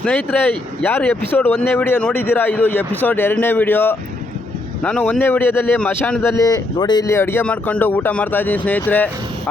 ಸ್ನೇಹಿತರೆ, ಯಾರು ಎಪಿಸೋಡ್ ಒಂದನೇ ವಿಡಿಯೋ ನೋಡಿದ್ದೀರಾ? ಇದು ಎಪಿಸೋಡ್ ಎರಡನೇ ವಿಡಿಯೋ. ನಾನು ಒಂದನೇ ವಿಡಿಯೋದಲ್ಲಿ ಮಶಾನದಲ್ಲಿ ನೋಡಿ ಇಲ್ಲಿ ಅಡುಗೆ ಮಾಡಿಕೊಂಡು ಊಟ ಮಾಡ್ತಾಯಿದ್ದೀನಿ ಸ್ನೇಹಿತರೆ.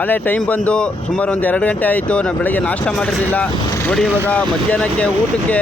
ಆಲೇ ಟೈಮ್ ಬಂದು ಸುಮಾರು ಒಂದು ಎರಡು ಗಂಟೆ ಆಯಿತು. ನಾನು ಬೆಳಗ್ಗೆ ನಾಷ್ಟ ಮಾಡಿರಲಿಲ್ಲ. ನೋಡಿ ಇವಾಗ ಮಧ್ಯಾಹ್ನಕ್ಕೆ ಊಟಕ್ಕೆ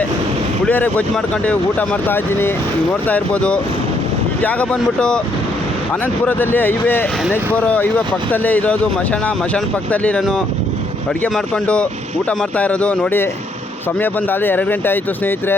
ಪುಳಿಯೋರೆ ಗೊಜ್ಜು ಮಾಡ್ಕೊಂಡು ಊಟ ಮಾಡ್ತಾ ಇದ್ದೀನಿ. ನೀವು ನೋಡ್ತಾ ಇರ್ಬೋದು. ಈ ಜಾಗ ಬಂದ್ಬಿಟ್ಟು ಅನಂತಪುರದಲ್ಲಿ highway N H four highway ಪಕ್ಕದಲ್ಲೇ ಇರೋದು ಮಶಾಣ ಮಶಾಣ ಪಕ್ಕದಲ್ಲಿ ನಾನು ಅಡುಗೆ ಮಾಡಿಕೊಂಡು ಊಟ ಮಾಡ್ತಾ ಇರೋದು. ನೋಡಿ ಸಮಯ ಬಂದು ಅಲ್ಲೇ ಎರಡು ಗಂಟೆ ಆಯಿತು ಸ್ನೇಹಿತರೆ.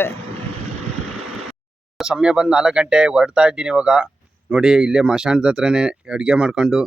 ಸಮಯ ಬಂದು ನಾಲ್ಕು ಗಂಟೆ ಹೊರಡ್ತಾ ಇದ್ದೀನಿ ಇವಾಗ. ನೋಡಿ, ಇಲ್ಲೇ ಮಶಾಣದ ಹತ್ರನೇ ಅಡುಗೆ ಮಾಡ್ಕೊಂಡು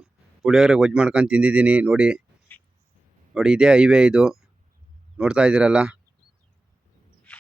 ಪುಳಿಯೋಗರೆ ಗೊಜ್ಜು ಮಾಡ್ಕೊಂಡು ತಿಂದಿದ್ದೀನಿ. ನೋಡಿ ನೋಡಿ, ಇದೇ ಹೈವೇ ಇದು. ನೋಡ್ತಾ ಇದ್ದೀರಲ್ಲ?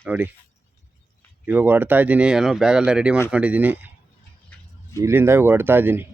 ನೋಡಿ, ಇವಾಗ ಹೊರಡ್ತಾ ಇದ್ದೀನಿ. ಏನೋ ಬ್ಯಾಗೆಲ್ಲ ರೆಡಿ ಮಾಡ್ಕೊಂಡಿದ್ದೀನಿ. ಇಲ್ಲಿಂದ ಹೊರಡ್ತಾ ಇದ್ದೀನಿ.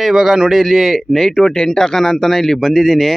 ಮತ್ತೆ ಇವಾಗ ನೋಡಿ ಇಲ್ಲಿ ನೈಟು ಟೆಂಟ್ ಹಾಕೋಣ ಅಂತಲೇ ಇಲ್ಲಿ ಬಂದಿದ್ದೀನಿ.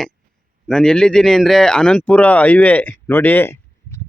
ನಾನು ಎಲ್ಲಿದ್ದೀನಿ ಅಂದರೆ ಅನಂತಪುರ ಹೈವೇ ನೋಡಿ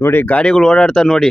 ನೋಡಿ ಗಾಡಿಗಳು ಓಡಾಡ್ತಾ ನೋಡಿ.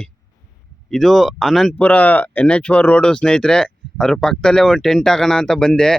ಇದು Anantapur N H four road ಸ್ನೇಹಿತರೆ, ಅದ್ರ ಪಕ್ಕದಲ್ಲೇ ಒಂದು ಟೆಂಟ್ ಹಾಕೋಣ ಅಂತ ಬಂದೆ.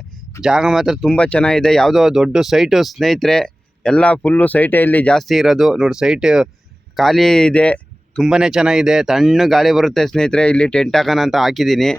ಜಾಗ ಮಾತ್ರ ತುಂಬ ಚೆನ್ನಾಗಿದೆ. ಯಾವುದೋ ದೊಡ್ಡ ಸೈಟು ಸ್ನೇಹಿತರೆ, ಎಲ್ಲ ಫುಲ್ಲು ಸೈಟೇ ಇಲ್ಲಿ ಜಾಸ್ತಿ ಇರೋದು. ನೋಡಿ ಸೈಟ್ ಖಾಲಿ ಇದೆ ತುಂಬಾ ಚೆನ್ನಾಗಿದೆ. ತಣ್ಣ ಗಾಳಿ ಬರುತ್ತೆ ಸ್ನೇಹಿತರೆ, ಇಲ್ಲಿ ಟೆಂಟ್ ಹಾಕೋಣ ಅಂತ ಹಾಕಿದ್ದೀನಿ.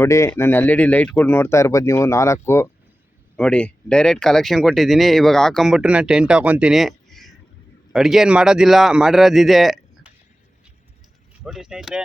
ನೋಡಿ, ನಾನು ಎಲ್ ಇ ಡಿ ಲೈಟ್ಗಳು ನೋಡ್ತಾ ಇರ್ಬೋದು ನೀವು ನಾಲ್ಕು. ನೋಡಿ ಡೈರೆಕ್ಟ್ ಕಲೆಕ್ಷನ್ ಕೊಟ್ಟಿದ್ದೀನಿ. ಇವಾಗ ಹಾಕೊಂಬಿಟ್ಟು ನಾನು ಟೆಂಟ್ ಹಾಕೊತೀನಿ. ಅಡುಗೆ ಏನು ಮಾಡೋದಿಲ್ಲ, ಮಾಡಿರೋದಿದೆ. ನೋಡಿ ಸ್ನೇಹಿತರೆ,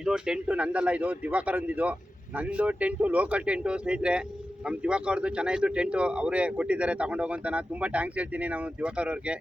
ಇದು ಟೆಂಟು ನಂದಲ್ಲ, ಇದು ದಿವಾಕರಂದಿದು. ನಂದು ಟೆಂಟು ಲೋಕಲ್ ಟೆಂಟು ಸ್ನೇಹಿತರೆ. ನಮ್ಮ ದಿವಾಕರ್ದು ಚೆನ್ನಾಗಿದ್ದು ಟೆಂಟು ಅವರೇ ಕೊಟ್ಟಿದ್ದಾರೆ ತಗೊಂಡು ಹೋಗಂತ ನಾನು ತುಂಬ ಟ್ಯಾಂಕ್ಸ್ ಹೇಳ್ತೀನಿ ನಮ್ಮ ದಿವಾಕರ್ ಅವ್ರಿಗೆ.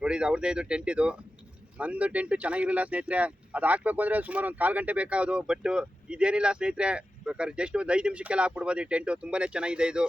ನೋಡಿ, ಇದು ಅವ್ರದ್ದೇ ಇದು ಟೆಂಟ್ ಇದು. ನಂದು ಟೆಂಟು ಚೆನ್ನಾಗಿರಲಿಲ್ಲ ಸ್ನೇಹಿತರೆ. ಅದು ಹಾಕ್ಬೇಕು ಅಂದರೆ ಸುಮಾರು ಒಂದು ಕಾಲು ಗಂಟೆ ಬೇಕಾಗೋದು ಬಟ್ ಇದೇನಿಲ್ಲ ಸ್ನೇಹಿತರೆ. ಬೇಕಾದ್ರೆ ಜಸ್ಟ್ ಒಂದು ಐದು ನಿಮಿಷಕ್ಕೆಲ್ಲ ಹಾಕ್ಬಿಡ್ಬೋದು ಈ ಟೆಂಟು ತುಂಬಾ ಚೆನ್ನಾಗಿದೆ ಇದು.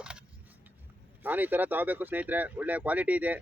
ನಾನು ಈ ಥರ ತಗೋಬೇಕು ಸ್ನೇಹಿತರೆ, ಒಳ್ಳೆ ಕ್ವಾಲಿಟಿ ಇದೆ.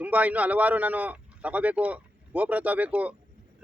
ತುಂಬ ಇನ್ನೂ ಹಲವಾರು ನಾನು ತಗೋಬೇಕು, ಗೋಪುರ ತಗೋಬೇಕು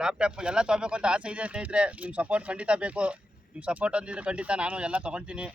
ಲ್ಯಾಪ್ಟಾಪ್ ಎಲ್ಲ ತಗೋಬೇಕು ಅಂತ ಆಸೆ ಇದೆ ಸ್ನೇಹಿತರೆ. ನಿಮ್ಮ ಸಪೋರ್ಟ್ ಖಂಡಿತ ಬೇಕು. ನಿಮ್ಮ ಸಪೋರ್ಟ್ ಒಂದಿದ್ರೆ ಖಂಡಿತ ನಾನು ಎಲ್ಲ ತೊಗೊಳ್ತೀನಿ.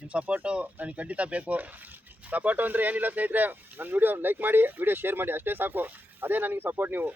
ನಿಮ್ಮ ಸಪೋರ್ಟು ನನಗೆ ಖಂಡಿತ ಬೇಕು. ಸಪೋರ್ಟು ಅಂದರೆ ಏನಿಲ್ಲ ಸ್ನೇಹಿತರೆ, ನನ್ನ ವಿಡಿಯೋ ಲೈಕ್ ಮಾಡಿ ವಿಡಿಯೋ ಶೇರ್ ಮಾಡಿ, ಅಷ್ಟೇ ಸಾಕು. ಅದೇ ನನಗೆ ಸಪೋರ್ಟ್ ನೀವು.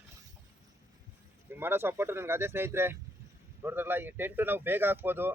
ನಿಮ್ಮ ಮಾಡೋ ಸಪೋರ್ಟು ನನಗೆ ಅದೇ ಸ್ನೇಹಿತರೆ. ನೋಡಿದ್ರಲ್ಲ, ಈ ಟೆಂಟು ನಾವು ಬೇಗ ಹಾಕ್ಬೋದು.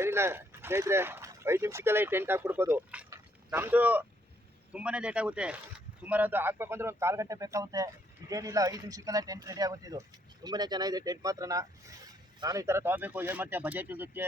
ಏನಿಲ್ಲ ಸ್ನೇಹಿತರೆ, ಐದು ನಿಮಿಷಕ್ಕೆಲ್ಲ ಟೆಂಟ್ ಹಾಕ್ಬಿಡ್ಬೋದು. ನಮ್ಮದು ತುಂಬಾ ಲೇಟ್ ಆಗುತ್ತೆ. ಸುಮಾರು ಅದು ಹಾಕ್ಬೇಕು ಅಂದ್ರೆ ಒಂದು ಕಾಲು ಗಂಟೆ ಬೇಕಾಗುತ್ತೆ. ಇದೇನಿಲ್ಲ, ಐದು ನಿಮಿಷಕ್ಕೆಲ್ಲ ಟೆಂಟ್ ರೆಡಿ ಆಗುತ್ತೆ ಇದು. ತುಂಬಾ ಚೆನ್ನಾಗಿದೆ ಟೆಂಟ್ ಮಾತ್ರನ. ನಾನು ಈ ಥರ ತೊಗೋಬೇಕು, ಏನು ಮಾಡ್ತೀಯ? ಬಜೆಟ್ ಇದಕ್ಕೆ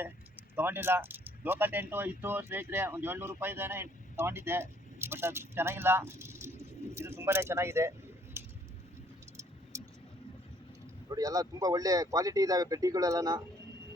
ತೊಗೊಂಡಿಲ್ಲ. ಲೋಕಲ್ ಟೆಂಟು ಇತ್ತು ಸ್ನೇಹಿತರೆ, ಒಂದು ಏಳ್ನೂರು ರೂಪಾಯಿದೇನೆ ತೊಗೊಂಡಿದ್ದೆ. ಬಟ್ ಅದು ಚೆನ್ನಾಗಿಲ್ಲ. ಇದು ತುಂಬಾ ಚೆನ್ನಾಗಿದೆ. ನೋಡಿ, ಎಲ್ಲ ತುಂಬ ಒಳ್ಳೆ ಕ್ವಾಲಿಟಿ ಇದ್ದಾವೆ ಕಡ್ಡಿಗಳೆಲ್ಲನ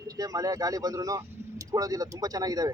ಇಷ್ಟೇ ಮಳೆ ಗಾಳಿ ಬಂದ್ರೂ ಇಟ್ಕೊಳ್ಳೋದಿಲ್ಲ, ತುಂಬ ಚೆನ್ನಾಗಿದ್ದಾವೆ.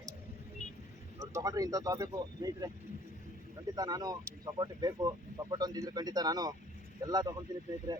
ಅವ್ರು ತೊಗೊಂಡ್ರೆ ಇಂಥ ತೊಗೋಬೇಕು. ಸ್ನೇಹಿತರೆ, ಖಂಡಿತ ನಾನು ಸಪೋರ್ಟ್ ಬೇಕು. ಸಪೋರ್ಟ್ ಒಂದಿದ್ರೆ ಖಂಡಿತ ನಾನು ಎಲ್ಲ ತೊಗೊಳ್ತೀನಿ ಸ್ನೇಹಿತರೆ.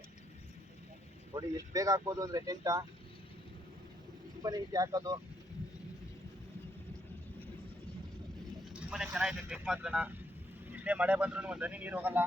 ನೋಡಿ, ಎಷ್ಟು ಬೇಗ ಹಾಕ್ಬೋದು ಅಂದರೆ ಟೆಂಟ ತುಂಬನೇ ರೀತಿ ಹಾಕೋದು. ತುಂಬನೇ ಚೆನ್ನಾಗಿದೆ ಟೆಂಟ್ ಮಾತ್ರನ. ಇಷ್ಟೇ ಮಳೆ ಬಂದ್ರೂ ಒಂದು ಹನಿ ನೀರು ಹೋಗಲ್ಲ.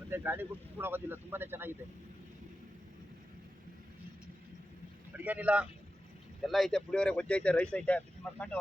ಮತ್ತು ಗಾಳಿ ಹೋಗೋದಿಲ್ಲ, ತುಂಬನೇ ಚೆನ್ನಾಗಿದೆ. ಅಡುಗೇನಿಲ್ಲ. ಎಲ್ಲ ಐತೆ ಪುಳಿಯೋರೆ ಗೊಜ್ಜು ಐತೆ ರೈಸ್ ಐತೆ, ಬಿಸಿ ಮಾಡ್ಕೊಂಡು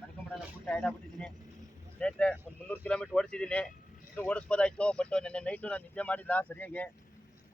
ಮನ್ಕೊಂಡ್ಬಿಡೋಣ ಫುಲ್ ಟೈರ್ಡ್ ಆಗ್ಬಿಟ್ಟಿದ್ದೀನಿ ಸ್ನೇಹಿತರೆ, ಒಂದು ಮುನ್ನೂರು ಕಿಲೋಮೀಟ್ರ್ ಓಡಿಸಿದ್ದೀನಿ ಇನ್ನೂ ಓಡಿಸ್ಬೋದಾಯ್ತು ಬಟ್ ನೆನ್ನೆ ನೈಟು ನಾನು ನಿದ್ದೆ ಮಾಡಿಲ್ಲ ಸರಿಯಾಗಿ.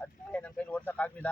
ಅದಕ್ಕೆ ನನ್ನ ಕೈಲಿ ಓಡ್ಸೋಕ್ಕಾಗಲಿಲ್ಲ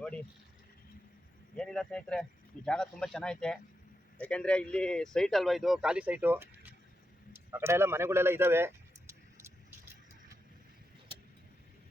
ನೋಡಿ, ಏನಿಲ್ಲ ಸ್ನೇಹಿತರೆ, ಈ ಜಾಗ ತುಂಬ ಚೆನ್ನಾಗೈತೆ. ಯಾಕೆಂದರೆ ಇಲ್ಲಿ ಸೈಟ್ ಅಲ್ವಾ ಇದು, ಖಾಲಿ ಸೈಟು ಆ ಕಡೆ ಎಲ್ಲ ಮನೆಗಳೆಲ್ಲ ಇದ್ದಾವೆ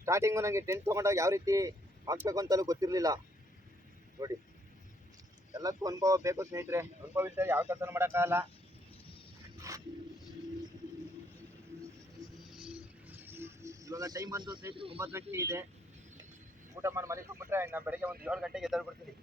ಸ್ಟಾರ್ಟಿಂಗು ನನಗೆ ಟೆಂಟ್ ತೊಗೊಂಡಾಗ ಯಾವ ರೀತಿ ಹಾಕ್ಬೇಕು ಅಂತಲೂ ಗೊತ್ತಿರಲಿಲ್ಲ. ನೋಡಿ. ಎಲ್ಲಕ್ಕೂ ಅನುಭವ ಬೇಕು ಸ್ನೇಹಿತರೆ. ಅನುಭವ ಇದ್ದರೆ ಯಾವ ಕೆಲಸ ಮಾಡೋಕ್ಕಾಗಲ್ಲ ಇವಾಗ ಟೈಮ್ ಬಂದು ಸ್ನೇಹಿತರೆ ಒಂಬತ್ತು ಗಂಟೆ ಇದೆ. ಊಟ ಮಾಡಿ ಮಲಿಕೊಂಡ್ಬಿಟ್ರೆ ನಾನು ಬೆಳಗ್ಗೆ ಒಂದು ಏಳು ಗಂಟೆಗೆ ಎದ್ದೇಳ್ಬಿಡ್ತೀನಿ.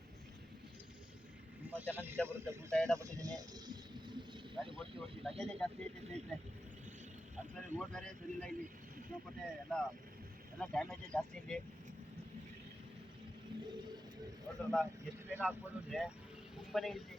ತುಂಬ ಚೆನ್ನಾಗಿ ನಿದ್ದೆ ಬರುತ್ತೆ. ಫುಲ್ ಟೈರ್ಡ್ ಬಿಟ್ಟಿದ್ದೀನಿ ಗಾಡಿ ಓಡಿಸಿ ಓಡಿಸಿ ಲಗೇಜೇ ಜಾಸ್ತಿ ಐತೆ ಸ್ನೇಹಿತರೆ. ಅದು ಬೇರೆ ರೋಡ್ ಬೇರೆ ಸರಿ ಇಲ್ಲ ಇಲ್ಲಿ. ಸಿಕ್ಕಾಪಟ್ಟೆ ಎಲ್ಲ ಎಲ್ಲ ಡ್ಯಾಮೇಜೇ ಜಾಸ್ತಿ ಇಲ್ಲಿ ನೋಡ್ರಲ್ಲ, ಎಷ್ಟು ಬೇಗ ಹಾಕ್ಬೋದು ಅಂದರೆ ತುಂಬನೇ ಇಲ್ಲಿ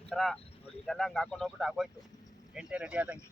ಈ ಥರ ನೋಡಿ, ಇದೆಲ್ಲ ಹಂಗೆ ಹಾಕೊಂಡು ಹೋಗ್ಬಿಟ್ಟು ಆಗೋಯ್ತು. ಎಂಟೆ ರೆಡಿ ಆದಂಗೆ.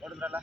ನೋಡಿದ್ರಲ್ಲ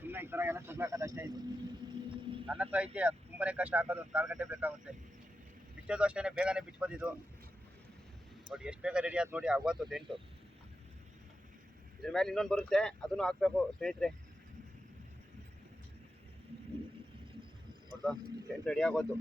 ಸುಮ್ಮನೆ ಈ ಥರ ಎಲ್ಲ ತುಂಬಾಕೋದು ಅಷ್ಟೇ ಇದು. ನನ್ನ ಹತ್ರ ಐತೆ, ಅದು ತುಂಬನೇ ಕಷ್ಟ ಹಾಕೋದು, ಒಂದು ಕಾಲು ಗಂಟೆ ಬೇಕಾಗುತ್ತೆ ಬಿಚ್ಚೋದು ಅಷ್ಟೇ ಬೇಗನೆ ಬಿಚ್ಬೋದಿದು ನೋಡಿ, ಎಷ್ಟು ಬೇಗ ರೆಡಿ ಆಯ್ತು ನೋಡಿ ಆಗೋತು ಟೆಂಟು ಇದ್ರ ಮೇಲೆ ಇನ್ನೊಂದು ಬರುತ್ತೆ, ಅದನ್ನು ಹಾಕ್ಬೇಕು ಸ್ನೇಹಿತರೆ. ಟೆಂಟ್ ರೆಡಿ ಆಗೋದು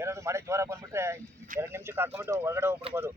ಏನಾದ್ರು ಮಾಡಿ ಜೋರ ಬಂದ್ಬಿಟ್ರೆ ಎರಡು ನಿಮಿಷಕ್ಕೆ ಹಾಕೊಂಬಿಟ್ಟು ಹೊರಗಡೆ ಹೋಗ್ಬಿಡ್ಬೋದು.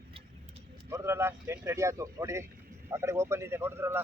ನೋಡಿದ್ರಲ್ಲ ಟೆಂಟ್ ರೆಡಿ ಆಯ್ತು. ನೋಡಿ, ಆ ಕಡೆ ಓಪನ್ ಇದೆ, ನೋಡಿದ್ರಲ್ಲ?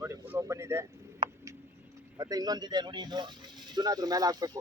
ನೋಡಿ ಫುಲ್ ಓಪನ್ ಇದೆ. ಮತ್ತೆ ಇನ್ನೊಂದಿದೆ, ನೋಡಿ ಇದು. ಇದನ್ನ ಮೇಲೆ ಹಾಕ್ಬೇಕು.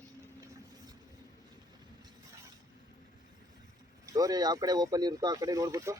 ಡೋರ್ ಯಾವ ಕಡೆ ಓಪನ್ ಇರುತ್ತೋ ಆ ಕಡೆ ನೋಡ್ಬಿಟ್ಟು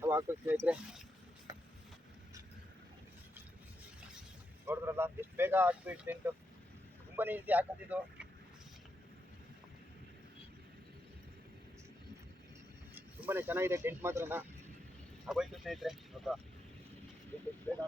ನಾವು ಹಾಕ್ಬೇಕು ಸ್ನೇಹಿತರೆ. ನೋಡಿದ್ರಲ್ಲ, ಎಷ್ಟು ಬೇಗ ಹಾಕ್ಬಿಟ್ಟು ಟೆಂಟು ತುಂಬಾನೇ ಈಸಿ ಹಾಕೋದಿದ್ದು ತುಂಬಾನೇ ಚೆನ್ನಾಗಿದೆ ಟೆಂಟ್ ಮಾತ್ರನ. ಆಗೋಯ್ತು ಸ್ನೇಹಿತರೆ ಹೌದಾ ಎಷ್ಟು ಬೇಗ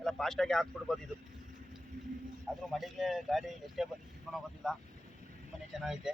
ಎಲ್ಲ ಫಾಸ್ಟಾಗಿ ಹಾಕ್ಬಿಡ್ಬೋದು ಇದು. ಆದರೂ ಮಳೆಗೆ ಗಾಡಿ ಎಷ್ಟೇ ಬಂದು ಹೋಗೋದಿಲ್ಲ. ತುಂಬಾ ಚೆನ್ನಾಗಿದೆ.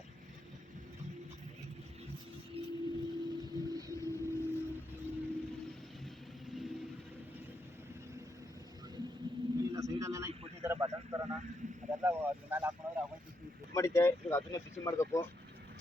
ಇಲ್ಲ ಸೈಡಲ್ಲೆಲ್ಲ ಇಟ್ಬಿಟ್ಟಿದ್ದಾರೆ ಬಟನ್ಸ್ ಥರನ ಅದೆಲ್ಲ ಅದ್ರ ಮೇಲೆ ಹಾಕೊಂಡ್ರೆ ಅವಾಗ ಮಾಡಿದ್ದೆ. ಈಗ ಅದನ್ನೇ ಬಿಸಿ ಮಾಡಬೇಕು.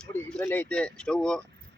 ನೋಡಿ, ಇದರಲ್ಲೇ ಐತೆ ಸ್ಟವ್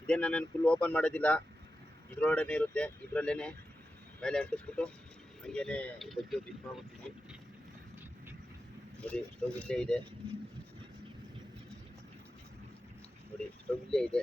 ಇದೇನು ನಾನು ಫುಲ್ ಓಪನ್ ಮಾಡೋದಿಲ್ಲ. ಇದ್ರೊಳಗಡೆ ಇರುತ್ತೆ. ಇದರಲ್ಲೇ ಮೇಲೆ ಅಂಟಿಸ್ಬಿಟ್ಟು ಹಂಗೇನೆ ಬಜ್ಜು ಬಿಸಿ ಮಾಡ್ಬಿಡ್ತೀನಿ ನೋಡಿ ಸ್ಟವ್ ಇಲ್ಲೇ ಇದೆ. ನೋಡಿ, ಸ್ಟವ್ ಇಲ್ಲೇ ಇದೆ.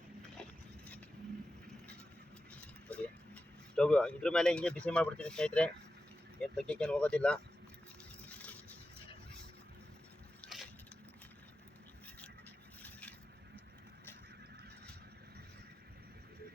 ನೋಡಿ, ಸ್ಟವ್ ಇದ್ರ ಮೇಲೆ ಹಿಂಗೆ ಬಿಸಿ ಮಾಡ್ಬಿಡ್ತೀನಿ ಸ್ನೇಹಿತರೆ. ಏನು ತೆಗಿಯಕ್ಕೇನು ಹೋಗೋದಿಲ್ಲ.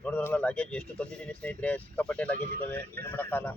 ನೋಡಿದ್ರಲ್ಲ ಲಗೇಜ್ ಎಷ್ಟು ತಂದಿದ್ದೀನಿ ಸ್ನೇಹಿತರೆ, ಸಿಕ್ಕಾಪಟ್ಟೆ ಲಗೇಜ್ ಇದ್ದಾವೆ, ಏನು ಮಾಡೋಕ್ಕಲ್ಲ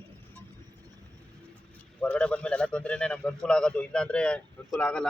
ಹೊರಗಡೆ ಬಂದ್ಮೇಲೆ ಎಲ್ಲ ತೊಂದರೆನೇ ನಮ್ಗೆ ಅನುಕೂಲ ಆಗೋದು. ಇಲ್ಲಾಂದರೆ ಅನುಕೂಲ ಆಗಲ್ಲ.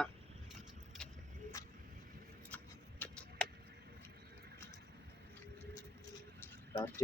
ಟಾರ್ಚ್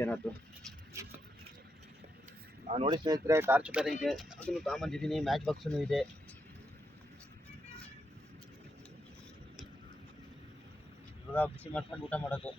ನಾನು ನೋಡಿ ಸ್ನೇಹಿತರೆ, ಟಾರ್ಚ್ ಬೇರೆ ಇದೆ. ಅದನ್ನು ತಗೊಂಬಂದಿದ್ದೀನಿ, ಮ್ಯಾಚ್ ಬಾಕ್ಸೂ ಇದೆ. ಇವಾಗ ಬಿಸಿ ಮಾಡ್ಕೊಂಡು ಊಟ ಮಾಡೋದು.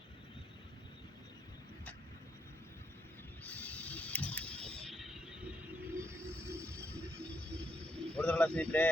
ನೋಡಿದ್ರಲ್ಲ ಸ್ನೇಹಿತರೆ,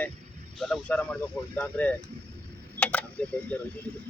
ಇವೆಲ್ಲ ಹುಷಾರ ಮಾಡಬೇಕು, ಇಲ್ಲಾಂದರೆ ನಮಗೆ ಡೇಂಜರ್ ಇದು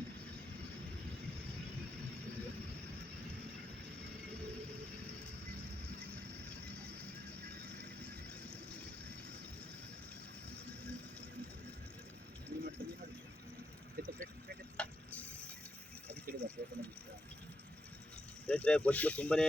ಸ್ನೇಹಿತರೆ ಗೊಜ್ಜು ತುಂಬನೇ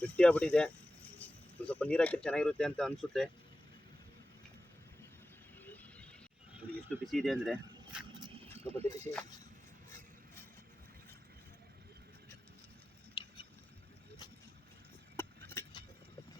ಗಟ್ಟಿಯಾಗ್ಬಿಟ್ಟಿದೆ. ಒಂದ್ ಸ್ವಲ್ಪ ನೀರು ಹಾಕಿದ್ರೆ ಚೆನ್ನಾಗಿರುತ್ತೆ ಅಂತ ಅನಿಸುತ್ತೆ. ಎಷ್ಟು ಬಿಸಿ ಇದೆ ಅಂದರೆ. ಸ್ವಲ್ಪ ಬಿಸಿ.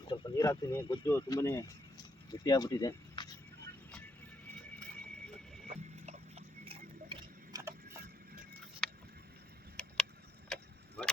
ಸ್ವಲ್ಪ ನೀರು ಹಾಕ್ತೀನಿ. ಗೊಜ್ಜು ತುಂಬನೇ ಗಟ್ಟಿ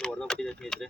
ಆಗ್ಬಿಟ್ಟಿದೆ ಬಾಟ್ಲು ಹೊಡೆದೋಗ್ಬಿಟ್ಟಿದೆ ಸ್ನೇಹಿತರೆ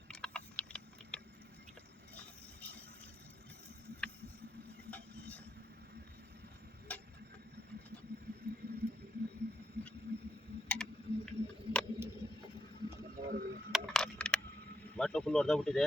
ಬಾಟ್ಲು ಫುಲ್ ಹೊಡೆದೋಗ್ಬಿಟ್ಟಿದೆ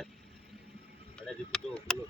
ಮಳೆ ಬಿಟ್ಟು ಫುಲ್ಲು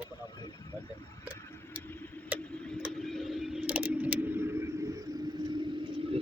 ಓಪನ್ ಆಗ್ಬಿಟ್ಟಿದೆ ಬಾಟ್ಲೆ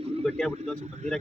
ಫುಲ್ ಗಟ್ಟಿ ಆಗ್ಬಿಟ್ಟಿದೆ ಒಂದು ಸ್ವಲ್ಪ ನೀರು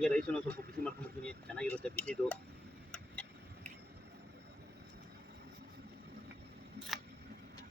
ಹಂಗೆ ರೈಸನ್ನು ಸ್ವಲ್ಪ ಬಿಸಿ ಮಾಡ್ಕೊಂಡ್ಬಿಡ್ತೀನಿ. ಚೆನ್ನಾಗಿರುತ್ತೆ ಬಿಸಿದು.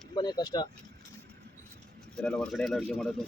ತುಂಬಾನೇ ಕಷ್ಟ. ಎಲ್ಲ ಹೊರಗಡೆ ಎಲ್ಲ ಅಡುಗೆ ಮಾಡೋದು.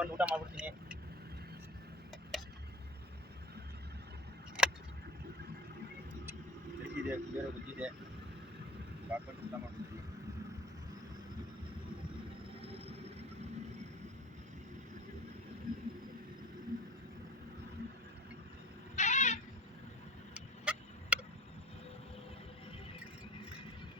ಇವಾಗ ರೈಸ್ ಹಾಕೊಂಡು ಊಟ ಮಾಡ್ಬಿಡ್ತೀನಿ ರೈಸ್ ಇದೆ ಬೇರೆ ಗೊಜ್ಜಿದೆ ಹಾಕೊಂಡು ಊಟ ಮಾಡ್ಬಿಡ್ತೀನಿ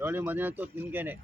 डोळे म्हणजे तो तिनकेने